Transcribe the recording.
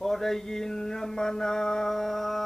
พอได้ยินมานาน